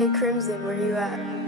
Hey Crimson, where you at?